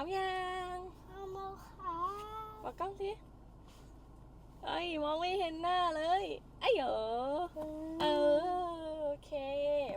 อมยังเอามาค่ะบอกกล้องสิเอ้ยมองไม่เห็นหน้าเลยไอ้เหรอเออโอเค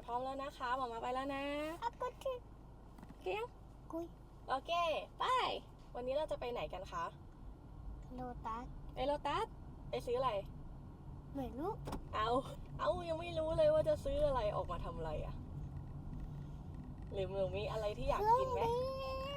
พร้อมแล้วนะคะหมอมาไปแล้วนะอัปเดตโอเคยังกุยโอเคไปวันนี้เราจะไปไหนกันคะโลตัสไปโลตัสไปซื้ออะไรไม่รู้เอาเอายังไม่รู้เลยว่าจะซื้ออะไรออกมาทำอะไรอะหรือหนูมีอะไรที่อยากกินไหม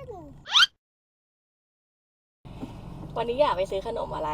เครื่องเล่น วันนี้อยากไปซื้อขนมอะไร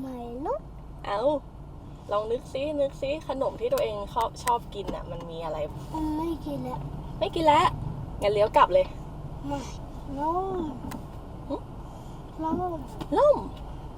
ไม่รู้เอาลองนึกซินึกซิขนมที่ตัวเองชอบชอบกินอะ มันมีอะไร ไม่กินแล้วไม่กินแล้วงั้นเลี้ยวกลับเลยไม่รู้หึรู้ล่ม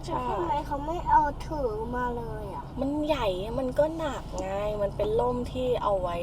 ใช่ทำไมเขาไม่เอาถือมาเลยอะ มันใหญ่มันก็หนักไงมันเป็นล่มที่เอาไว้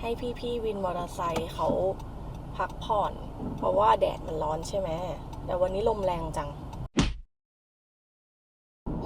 ให้พี่ๆวินมอเตอร์ไซค์เขาพักผ่อน เพราะว่าแดดมันร้อนใช่ไหมแต่วันนี้ลมแรงจัง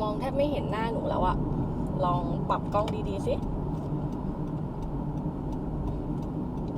มองแทบไม่เห็นหน้าหนูแล้วอะลองปรับกล้องดีๆสิ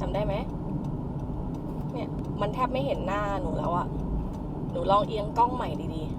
ทำได้ไหมเนี่ย มันแทบไม่เห็นหน้าหนูแล้วอะหนูลองเอียงกล้องใหม่ดีๆ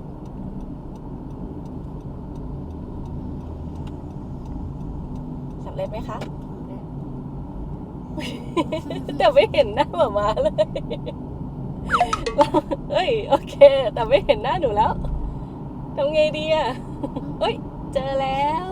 สำเร็จไหมคะแต่ไม่เห็นหน้าหมามาเลยเอ้ย โอเค แต่ไม่เห็นหน้าหนูแล้วทำไงดีอะ เอ้ย เจอแล้ว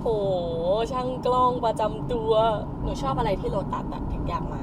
โห ช่างกล้องประจำตัว หนูชอบอะไรที่โลตัสอะถึงอยากมา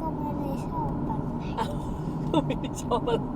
ก็ไม่ได้ชอบมันไม่ได้ชอบอะไร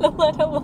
แล้วมาทำไม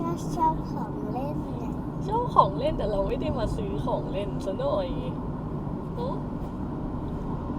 ก็ชอบของเล่นไงชอบของเล่นแต่เราไม่ได้มาซื้อของเล่นซะหน่อยหึ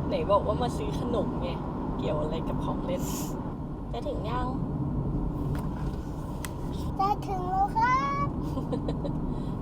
ไหนบอกว่ามาซื้อขนมไง เกี่ยวอะไรกับของเล่น จะถึงยัง ได้ถึงแล้วครับ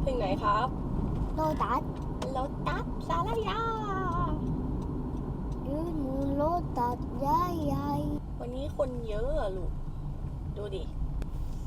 ถึงไหนครับโลตัสโลตัสสารยายืนมูนโลตัสใหญ่ใหญ่วันนี้คนเยอะอะลูก ดูดิ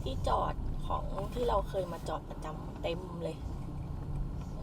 ที่จอดของที่เราเคยมาจอดประจำเต็มเลย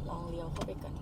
ลองเลี้ยวเข้าไปก่อน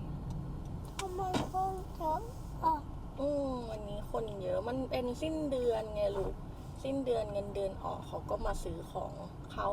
ทำไมคนเยอะอะอืมวันนี้คนเยอะมันเป็นสิ้นเดือนไงลูก สิ้นเดือนเงินเดือนออกเขาก็มาซื้อของเข้า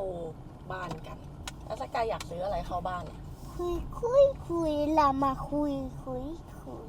บ้านกัน แล้วสกายอยากซื้ออะไรเข้าบ้านเนี่ยคุยคุยคุยละมาคุยคุยคุย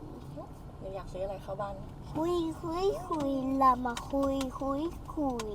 หนูอยากซื้ออะไรเข้าบ้าน คุยคุยคุยละมาคุยคุยคุย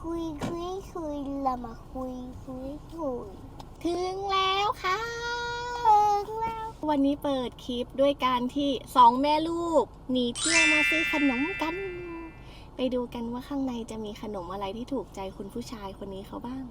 คุยคุยคุยละมาคุยคุยคุยถึงแล้วค่ะถึงแล้ว วันนี้เปิดคลิปด้วยการที่สองแม่ลูกหนีเที่ยวมาซื้อขนมกัน ไปดูกันว่าข้างในจะมีขนมอะไรที่ถูกใจคุณผู้ชายคนนี้เขาบ้าง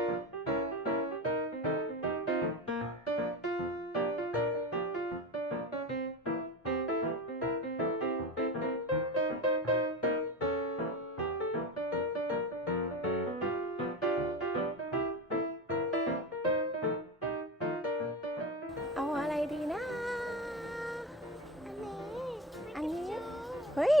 ย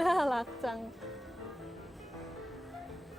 น่ารักจัง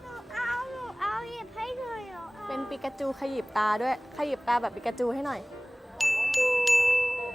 หนูเอาหนูเอาหยิบให้หน่อยหนูเอาเป็นปิกาจูขยิบตาด้วย ขยิบตาแบบปิกาจูให้หน่อย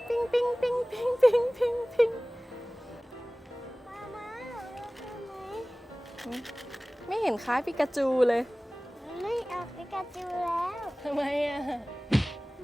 ปิ้งปิ้งปิ้งปิ้งปิ้งปิ้งปิ้งมามาเอาไหมไม่เห็นคล้ายปิกาจูเลยไม่เอาปิกาจูแล้ว ทำไมอะ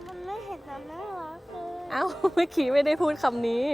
มันไม่เห็นความน่ารักเลย เอ้า เมื่อกี้ไม่ได้พูดคำนี้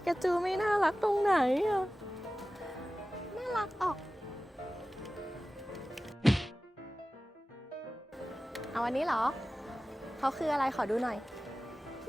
ปิกาจูไม่น่ารักตรงไหนอะน่ารักออก เอาอันนี้เหรอ เขาคืออะไรขอดูหน่อย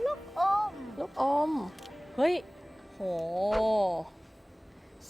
ลูกอม ลูกอม เฮ้ย โห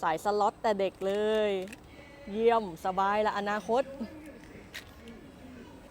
สายสล็อตแต่เด็กเลย เยี่ยมสบายละอนาคต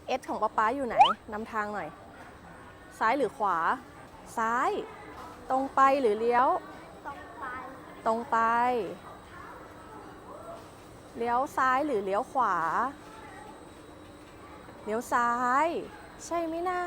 เอสของป๊าป๊าอยู่ไหนนำทางหน่อย ซ้ายหรือขวา ซ้าย ตรงไปหรือเลี้ยวตรงไป ตรงไป เลี้ยวซ้ายหรือเลี้ยวขวา เลี้ยวซ้าย ใช่ไหมนะ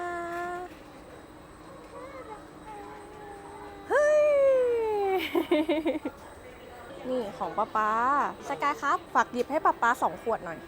เฮ้ย นี่ของป้าป๊าสกายครับฝากหยิบให้ป้าป๊าสองขวดหน่อย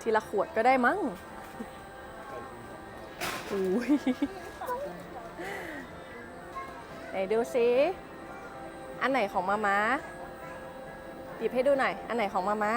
ทีละขวดก็ได้มั้งอุ้ย ไหนดูซิอันไหนของมาม้าหยิบให้ดูหน่อย อันไหนของมาม้า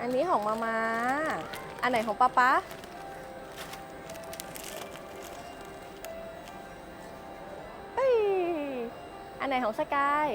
อันนี้ของมาม้าอันไหนของป๊าป๊าเฮ้ยอันไหนของสกาย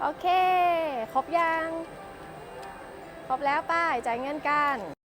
โอเค ครบยัง ครบแล้วป้ายจ่ายเงินกัน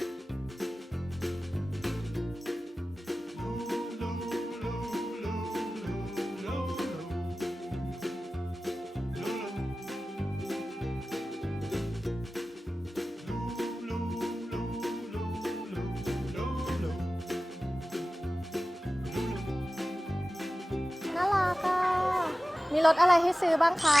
มีรสอะไรให้ซื้อบ้างคะ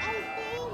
ไอติม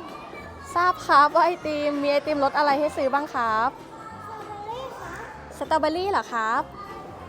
ทราบครับว่าไอติม มีไอติมรสอะไรให้ซื้อบ้างครับ สตรอเบอรี่ค่ะสตรอเบอรี่เหรอครับ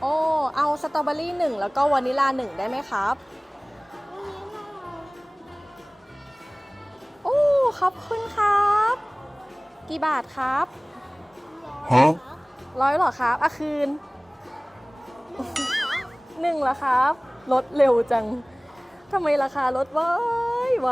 โอ้ เอาสตรอเบอรี่หนึ่งแล้วก็วานิลาหนึ่งได้ไหมครับ วันนี้มาโอ้ ขอบคุณครับ กี่บาทครับ Huh? ร้อยเหรอครับอะคืนหนึ่งเหรอครับ ลดเร็วจัง ทำไมราคาลดไวไว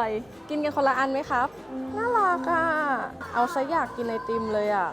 กินกันคนละอันไหมครับ น่ารักอะ เอาซะอยากกินไอติมเลยอะ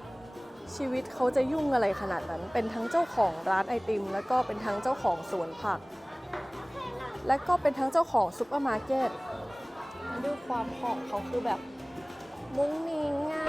ชีวิตเขาจะยุ่งอะไรขนาดนั้น เป็นทั้งเจ้าของร้านไอติม แล้วก็เป็นทั้งเจ้าของสวนผัก และก็เป็นทั้งเจ้าของซุปเปอร์มาร์เก็ตดูความหอมเขาคือแบบมุ้งมิ้งอะ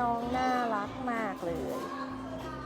น้องน่ารักมากเลย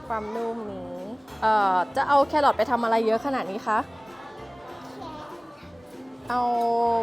ความนุ่มนี้ เอ่อ จะเอาแครอทไปทำอะไรเยอะขนาดนี้คะ เอา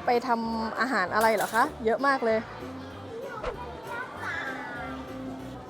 ไปทำอาหารอะไรเหรอคะ เยอะมากเลย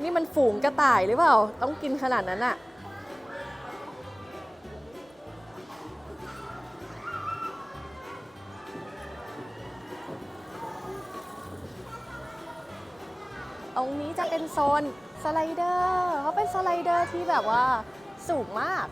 นี่มันฝูงกระต่ายหรือเปล่า ต้องกินขนาดนั้นอะตรงนี้จะเป็นโซนสไลเดอร์เขาเป็นสไลเดอร์ที่แบบว่าสูงมาก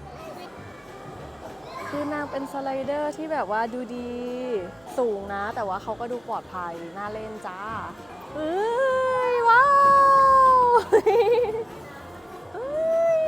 คือนางเป็นสไลเดอร์ที่แบบว่าดูดีสูงนะ แต่ว่าเขาก็ดูปลอดภัยน่าเล่นจ้าเอ้ยว้าวเอ้ย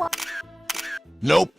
ว้าว Nope.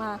มา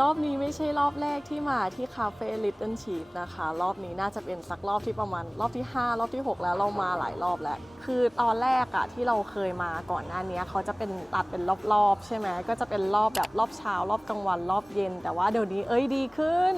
รอบนี้ไม่ใช่รอบแรกที่มาที่คาเฟ่ Little Sheep นะคะ รอบนี้น่าจะเป็นสักรอบที่ประมาณ รอบที่ 5 รอบที่ 6 แล้วเรามาหลายรอบแล้ว คือตอนแรกอะที่เราเคยมาก่อนหน้านี้เขาจะเป็นตัดเป็นรอบๆ ใช่ไหมก็จะเป็นรอบแบบรอบเช้ารอบกลางวันรอบเย็น แต่ว่าเดี๋ยวนี้เอ้ยดีขึ้น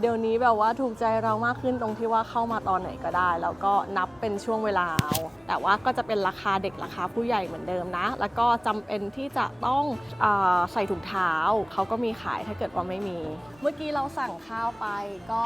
เดี๋ยวนี้แบบว่าถูกใจเรามากขึ้นตรงที่ว่าเข้ามาตอนไหนก็ได้ แล้วก็นับเป็นช่วงเวลาเอาแต่ว่าก็จะเป็นราคาเด็กราคาผู้ใหญ่เหมือนเดิมนะ แล้วก็จำเป็นที่จะต้องอใส่ถุงเท้าเขาก็มีขายถ้าเกิดว่าไม่มี เมื่อกี้เราสั่งข้าวไปก็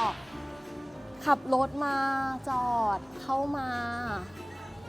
ขับรถมาจอดเข้ามา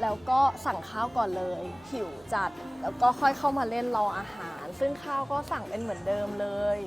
แล้วก็สั่งข้าวก่อนเลยหิวจัด แล้วก็ค่อยเข้ามาเล่นรออาหาร ซึ่งข้าวก็สั่งเป็นเหมือนเดิมเลย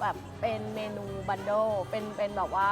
แบบเป็นเมนูบันโดเป็นเป็นแบบว่า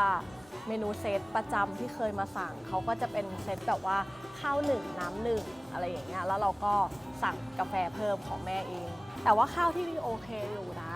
เมนูเซตประจำที่เคยมาสั่งเขาก็จะเป็นเซตแบบว่าข้าวหนึ่งน้ำหนึ่งอะไรอย่างเงี้ยแล้วเราก็สั่งกาแฟเพิ่มของแม่เอง แต่ว่าข้าวที่นี่โอเคอยู่นะ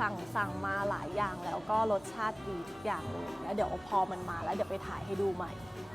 สั่งสั่งมาหลายอย่างแล้วก็รสชาติดีทุกอย่างเลยแล้วเดี๋ยวพอมันมาแล้วเดี๋ยวไปถ่ายให้ดูใหม่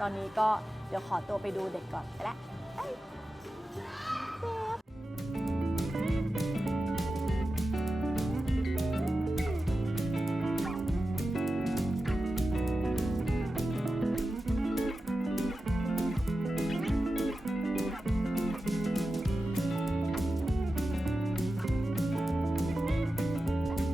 ตอนนี้ก็เดี๋ยวขอตัวไปดูเด็กก่อนไปแล้ว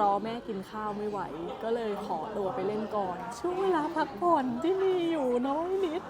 รอแม่กินข้าวไม่ไหว ก็เลยขอตัวไปเล่นก่อน ช่วงเวลาพักผ่อนที่มีอยู่น้อยนิด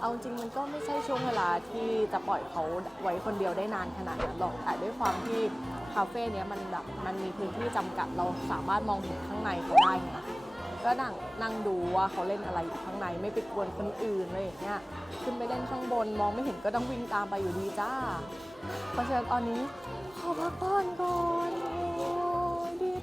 เอาจริงมันก็ไม่ใช่ช่วงเวลาที่จะปล่อยเขาไว้คนเดียวได้นานขนาดนั้นหรอกแต่ด้วยความที่คาเฟ่เนี้ยมันแบบมันมีพื้นที่จำกัดเราสามารถมองเห็นข้างในเขาได้ไงก็นั่งนั่งดูว่าเขาเล่นอะไรอยู่ข้างในไม่ไปกวนคนอื่นอะไรอย่างเงี้ยขึ้นไปเล่นข้างบนมองไม่เห็นก็ต้องวิ่งตามไปอยู่ดีจ้า เพราะฉะนั้นตอนนี้ขอพักผ่อนก่อน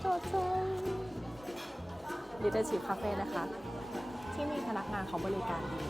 ต่อใจดิเตอร์ชีคาเฟ่นะคะ ที่นี่พนักงานเขาบริการดี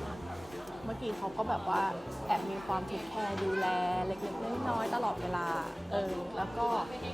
เมื่อกี้เขาก็แบบว่าแอบมีความเทคแคร์ดูแลเล็กๆน้อยๆตลอดเวลา เออ แล้วก็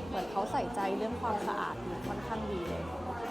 เหมือนเขาใส่ใจเรื่องความสะอาดอยู่ค่อนข้างดีเลย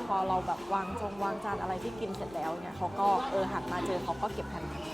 พอเราแบบวางจงวางจานอะไรที่กินเสร็จแล้วเนี่ยเขาก็เออหันมาเจอเขาก็เก็บทันที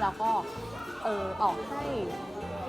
แล้วก็เออต่อให้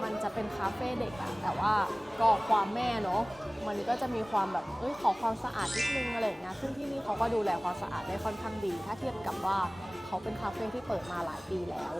มันจะเป็นคาเฟ่เด็กอะแต่ว่าก็ความแม่เนาะมันก็จะมีความแบบเอ้ยขอความสะอาดนิดนึงอะไรอย่างเงี้ยซึ่งที่นี่เขาก็ดูแลความสะอาดได้ค่อนข้างดี ถ้าเทียบกับว่าเขาเป็นคาเฟ่ที่เปิดมาหลายปีแล้ว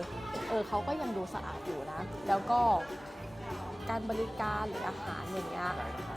เออเขาก็ยังดูสะอาดอยู่นะ แล้วก็การบริการหรืออาหารอย่างเงี้ย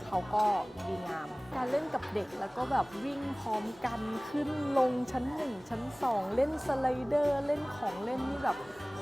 เขาก็ดีงาม การเล่นกับเด็กแล้วก็แบบวิ่งพร้อมกันขึ้นลงชั้นหนึ่งชั้นสองเล่นสไลเดอร์เล่นของเล่นนี่แบบ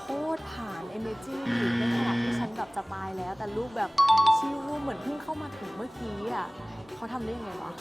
คตรผ่าน energy ในขณะที่ฉันแบบจะตายแล้ว แต่ลูกแบบชิวเหมือนเพิ่งเข้ามาถึงเมื่อกี้อะเขาทำได้ยังไงวะ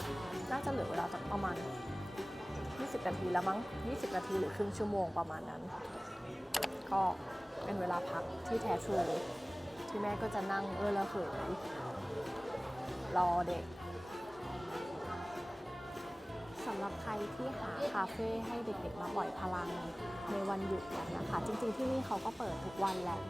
น่าจะเหลือเวลาประมาณ 20 นาทีแล้วมั้ง 20 นาทีหรือครึ่งชั่วโมงประมาณนั้น ก็เป็นเวลาพักที่แท้ทรูที่แม่ก็จะนั่งเออละเหยรอเด็กำหรับใครที่หาคาเฟ่ให้เด็กๆมาปล่อยพลังในวันหยุดกันนะคะ จริงๆที่นี่เขาก็เปิดทุกวันแหละ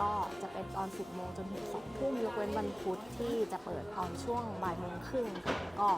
ก็จะเป็นตอน 10 โมงจนถึง 2 ทุ่มยกเว้นวันพุธที่จะเปิดตอนช่วงบ่ายโมงครึ่งค่ะก็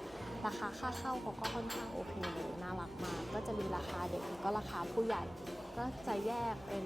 ราคาค่าเข้าเขาก็ค่อนข้างโอเคเลยน่ารักมาก ก็จะมีราคาเด็กแล้วก็ราคาผู้ใหญ่ ก็จะแยกเป็น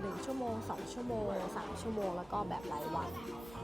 หนึ่งชั่วโมง 2 ชั่วโมง 3 ชั่วโมง แล้วก็แบบรายวัน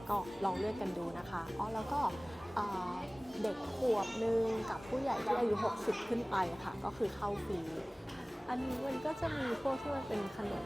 ก็ลองเลือกกันดูนะคะอ๋อแล้วก็ เด็กขวบหนึ่งกับผู้ใหญ่ที่อายุ 60 ขึ้นไปค่ะ ก็คือเข้าฟรี อันนี้มันก็จะมีพวกที่มันเป็นขนม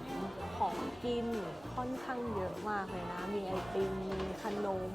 ของกินค่อนข้างเยอะมากเลยนะ มีไอติม มีขนม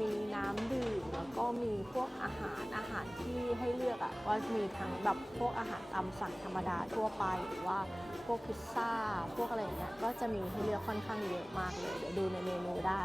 มีน้ำดื่ม แล้วก็มีพวกอาหารอาหารที่ให้เลือกอะ่ะก็มีทั้งแบบพวกอาหารตามสั่งธรรมดาทั่วไปหรือว่าพวกพิซซ่า พวกอะไรอย่างเงี้ย ก็จะมีให้เลือกค่อนข้างเยอะมากเลย เดี๋ยวดูในเมนูได้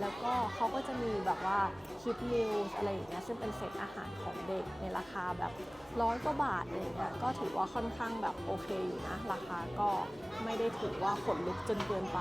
แล้วก็เขาก็จะมีแบบว่าคิดมิลอะไรอย่างเงี้ยซึ่งเป็นเซตอาหารของเด็กในราคาแบบร้อยกว่าบาทอะไรอย่างเงี้ยก็ถือว่าค่อนข้างแบบโอเคอยู่นะ ราคาก็ไม่ได้ถือว่าขนลุกจนเกินไป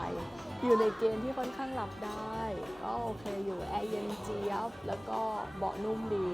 อยู่ในเกณฑ์ที่ค่อนข้างหลับได้ ก็โอเคอยู่แอร์เย็นเจี๊ยบแล้วก็เบาะนุ่มดี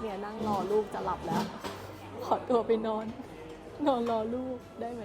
เนี่ยนั่งรอลูกจะหลับแล้ว ขอตัวไปนอน นอนรอลูกได้ไหม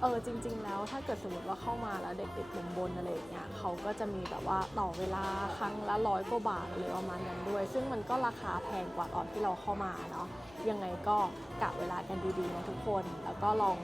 เออจริง ๆ แล้วถ้าเกิดสมมติว่าเข้ามาแล้วเด็กติดมุมบนอะไรอย่างเงี้ยเขาก็จะมีแบบว่าต่อเวลาครั้งละร้อยกว่าบาทหรือประมาณนั้นด้วย ซึ่งมันก็ราคาแพงกว่าตอนที่เราเข้ามาเนาะยังไงก็กะเวลากันดีๆนะทุกคน แล้วก็ลอง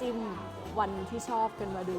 จิ้มวันที่ชอบกันมาดู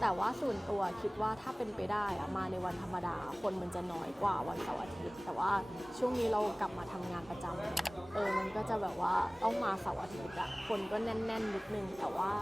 แต่ว่าส่วนตัวคิดว่าถ้าเป็นไปได้อะมาในวันธรรมดา คนมันจะน้อยกว่าวันเสาร์อาทิตย์แต่ว่าช่วงนี้เรากลับมาทำงานประจำเออมันก็จะแบบว่าต้องมาเสาร์อาทิตย์อะคนก็แน่นๆนิดนึงแต่ว่า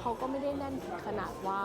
เขาก็ไม่ได้แน่นถึงขนาดว่า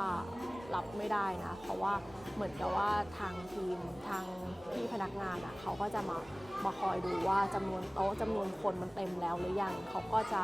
รับไม่ได้นะเพราะว่าเหมือนกับว่าทางทีมทางพี่พนักงานอะเขาก็จะมามาคอยดูว่าจำนวนโต๊ะจำนวนคนมันเต็มแล้วหรือยังเขาก็จะ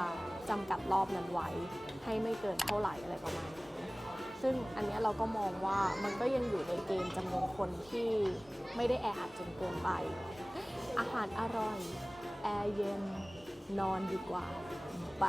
จำกัดรอบนั้นไว้ให้ไม่เกินเท่าไหร่อะไรประมาณนี้ ซึ่งอันเนี้ยเราก็มองว่ามันก็ยังอยู่ในเกณฑ์จำนวนคนที่ไม่ได้แออัดจนเกินไป อาหารอร่อย แอร์เย็น นอนดีกว่า ไป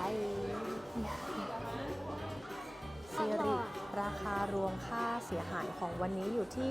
ซีริราคารวมค่าเสียหายของวันนี้อยู่ที่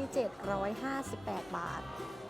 758 บาท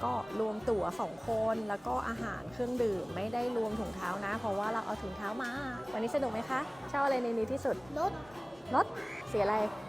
ก็รวมตั๋ว2คนแล้วก็อาหารเครื่องดื่มไม่ได้รวมถุงเท้านะ เพราะว่าเราเอาถุงเท้ามา วันนี้สนุกไหมคะ ชอบอะไรในนี้ที่สุดรถรถเสียอะไรน้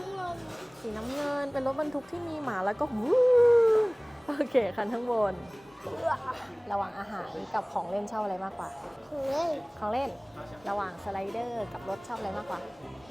ำเงิน สีน้ำเงิน เป็นรถบรรทุกที่มีหมาแล้วก็วู้โอเคคันข้างบน ระหว่างอาหารกับของเล่นชอบอะไรมากกว่าคือเล่น ของเล่น ระหว่างสไลเดอร์กับรถชอบอะไรมากกว่า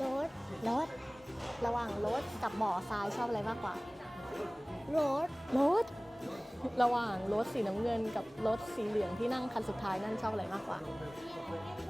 รถ รถ ระหว่างรถกับบ่อทรายชอบอะไรมากกว่า รถ รถ ระหว่างรถสีน้ำเงินกับรถสีเหลืองที่นั่งคันสุดท้ายนั่นชอบอะไรมากกว่ารถ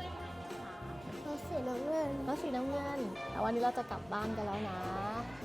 สีน้ำเงินรถสีน้ำเงินแต่วันนี้เราจะกลับบ้านกันแล้วนะ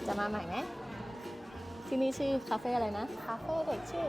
จะมาใหม่ไหมที่นี่ชื่อคาเฟ่อะไรนะ คาเฟ่เด็กชื่อ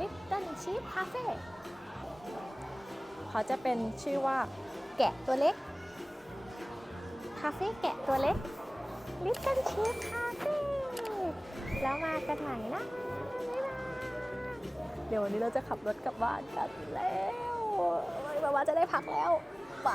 Little Sheep Cafe เขาจะเป็นชื่อว่าแกะตัวเล็ก คาเฟ่แกะตัวเล็ก Little Sheep Cafe แล้วมากันใหม่นะบ๊ายบายเดี๋ยววันนี้เราจะขับรถกลับบ้านกันแล้วบ๊ายบายจะได้พักแล้ว ไป